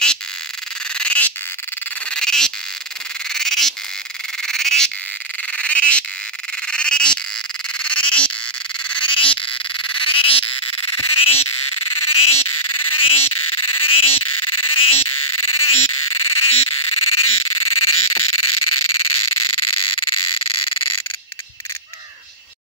はい。